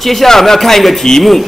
接下来我们要看一个题目，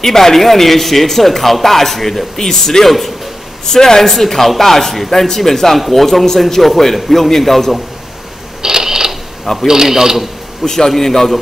一百零二年学测考大学的第十六题。虽然是考大学，但基本上国中生就会了，不用念高中。啊，不用念高中，不需要去念高中。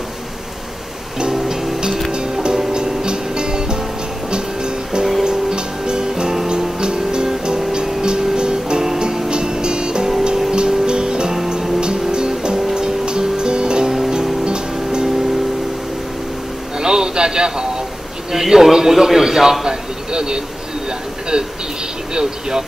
Hello，大家好。第一，我们国中没有教。百零二年自然课第十六题哦。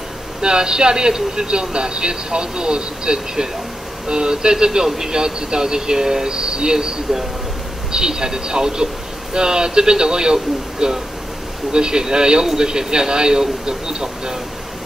那下列图示中哪些操作是正确的？呃，在这边我们必须要知道这些实验室的器材的操作。那这边总共有五个五个选呃有五个选项，然后有五个不同的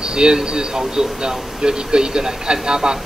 实验室操作。那我们就一个一个来看它吧。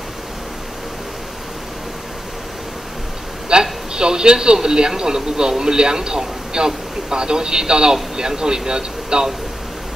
首先是我们量筒的部分，我们量筒要把东西倒到我们量筒里面要怎么倒呢？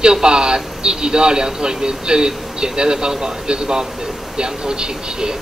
要把液体倒到量筒里面，最简单的方法就是把我们的量筒倾斜，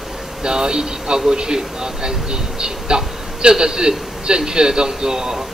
然后液体泡过去，然后开始进行倾倒，这个是正确的动作。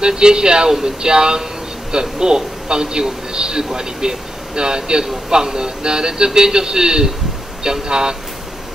那接下来我们将粉末放进我们的试管里面，那要怎么放呢？那在这边就是将它。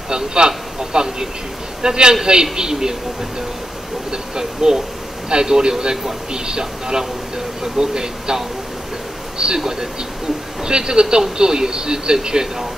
横放，然后放进去，那这样可以避免我们的我们的粉末太多留在管壁上，然后让我们的粉末可以到我们的试管的底部，所以这个动作也是正确的哦。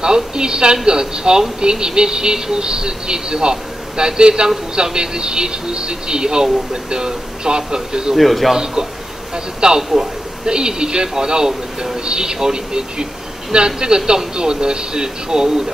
好，第三个，从瓶里面吸出试剂之后，在这张图上面是吸出试剂以后，我们的 dropper 就是我们的滴管，它是倒过来的。那液体就会跑到我们的吸球里面去，那这个动作呢是错误的，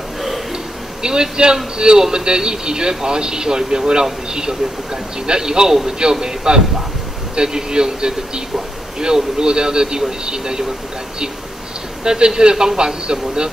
因为这样子我们的液体就会跑到吸球里面，会让我们的吸球变不干净。那以后我们就没办法再继续用这个滴管，因为我们如果再用这个滴管吸，那就会不干净。那正确的方法是什么呢？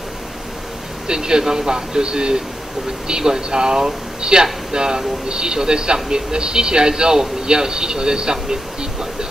正确的方法就是我们滴管朝下，那我们的吸球在上面。那吸起来之后，我们一样吸球在上面，滴管的。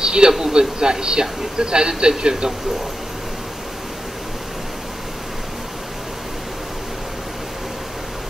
吸的部分在下面，这才是正确的动作。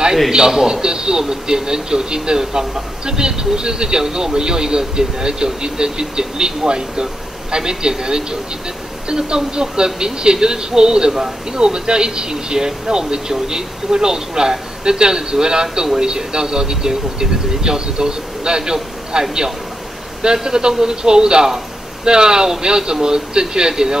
来，第四个是我们点燃酒精灯的方法。这边的图示是讲说，我们用一个点燃的酒精灯去点另外一个还没点燃的酒精灯，这个动作很明显就是错误的吧？因为我们这样一倾斜，那我们的酒精就会漏出来，那这样子只会让它更危险。到时候你点火点的整间教室都是火，那就不太妙了。那这个动作是错误的，那我们要怎么正确的点燃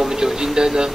我们酒精灯呢？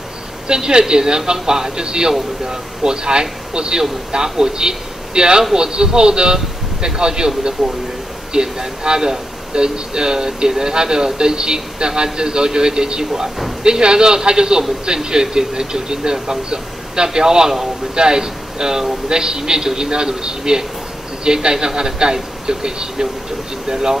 正确的点燃方法就是用我们的火柴，或是用我们打火机点燃火之后呢，再靠近我们的火源，点燃它的灯，呃，点燃它的灯芯，那它这时候就会点起火来。点起来之后，它就是我们正确点燃酒精灯的方式。那不要忘了，我们在呃我们在熄灭酒精灯要怎么熄灭？直接盖上它的盖子就可以熄灭我们酒精灯喽。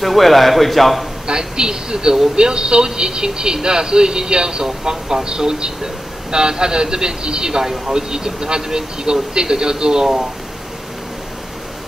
所以未来会教。来第四个，我们要收集氢气。那收集氢气要用什么方法收集的？那它的这边集气法有好几种。那它这边提供这个叫做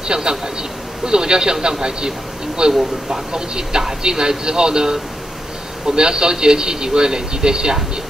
向上排气。为什么叫向上排气法？因为我们把空气打进来之后呢，我们要收集的气体会累积在下面，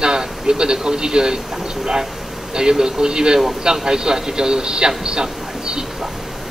那原本的空气就会打出来。那原本的空气被往上排出来，就叫做向上排气法。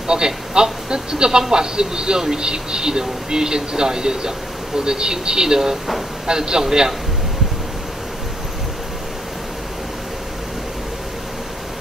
OK，好，那这个方法适不适用于氢气呢？我们必须先知道一件事：我们的氢气呢，它的重量，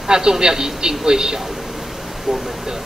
它的重量一定会小于我们的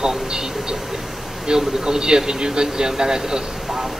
空气的重量，因为我们的空气的平均分子量大概是二十八嘛，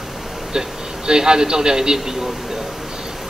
对，所以它的重量一定比我们的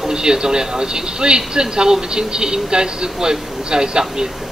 空气的重量还要轻，所以正常我们氢气应该是会浮在上面的，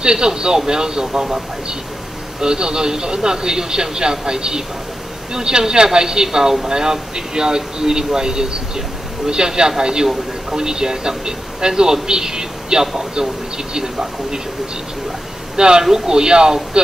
所以这种时候我们要用什么方法排气呢？呃，这种时候就说，嗯，那可以用向下排气法的。用向下排气法，我们还要必须要注意另外一件事情。我们向下排气，我们的空气挤在上面，但是我必须要保证我们的氢气能把空气全部挤出来。那如果要更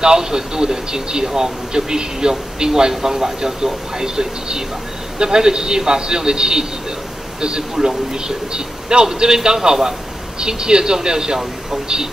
高纯度的氢气的话，我们就必须用另外一个方法，叫做排水集气法。那排水集气法是用的气体的，就是不溶于水的气。那我们这边刚好吧，氢气的重量小于空气，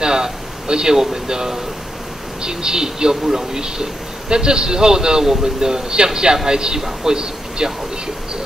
那。而且我们的氢气又不溶于水，那这时候呢，我们的向下排气法会是比较好的选择。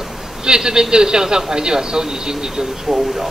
所以这边这个向上排气法收集心理就是错误的哦。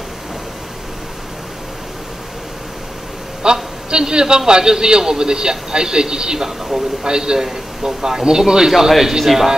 好，正确的方法就是用我们的下排水机器法嘛，我们的排水我们会不会教排水机器法？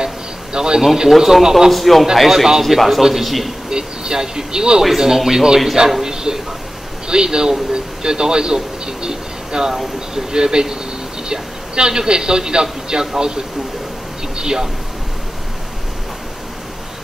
我们国中都是用排水机器法收集器给挤下去，因为我们的机器不太容易水嘛，所以呢，我们的就都会是我们的氢气，那我们水就会被挤挤挤挤下，这样就可以收集到比较高纯度的氢气哦。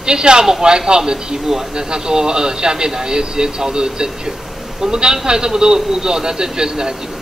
接下来我们回来看我们的题目啊，那他说呃，下面哪一些时间操作是正确？我们刚刚看了这么多的步骤，那正确是哪几个？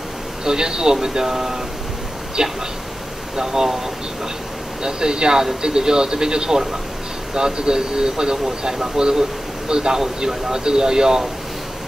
首先是我们的甲嘛，然后乙嘛，那剩下的这个就这边就错了嘛。然后这个是换成火柴嘛，或者或或者打火机嘛，然后这个要用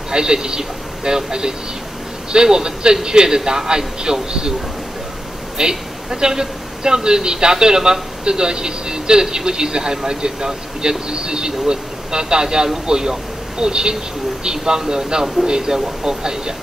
排水机器法，要用排水机器。所以我们正确的答案就是我们的，哎，那这样就这样子，你答对了吗？这个其实这个题目其实还蛮简单，是比较知识性的问题。那大家如果有不清楚的地方呢，那我们可以再往后看一下，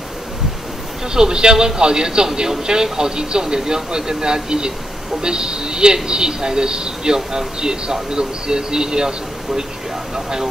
就是我们相关考题的重点。我们相关考题重点地方会跟大家提醒我们实验器材的使用，还有介绍，就是我们实验室一些要什么规矩啊，然后还有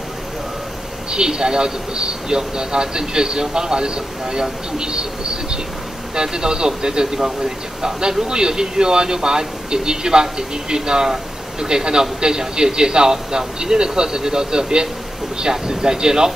器材要怎么使用，那它正确的使用方法是什么呢？要注意什么事情？那这都是我们在这个地方会再讲到。那如果有兴趣的话，就把它点进去吧，点进去那就可以看到我们更详细的介绍。那我们今天的课程就到这边。我们下次再见喽。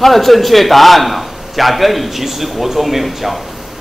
它的正确答案呢？甲跟乙其实国中没有教，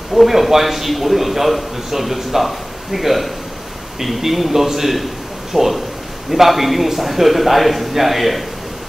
不过没有关系，国中有教的时候你就知道，那个丙丁目都是错的。你把丙丁目删掉，就答案只剩下 A 了。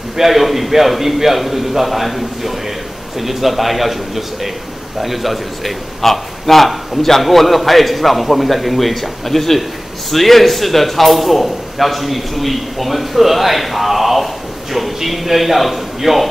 你不要有丙，不要有丁，不要有这个，就知道答案就是只有 A 了。所以你就知道答案要求的就是 A，答案就知道求的是 A。好，那我们讲过那个排列机器法，我们后面再跟各位讲，那就是实验室的操作要请你注意，我们特爱考。酒精灯要怎么用？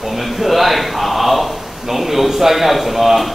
我们特爱考浓硫酸要怎么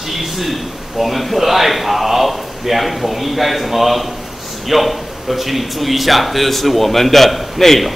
稀释？我们特爱考两桶应该怎么使用？都请你注意一下，这就是我们的内容。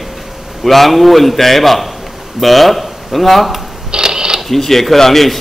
不然问题吧？没，很好，请写课堂练习。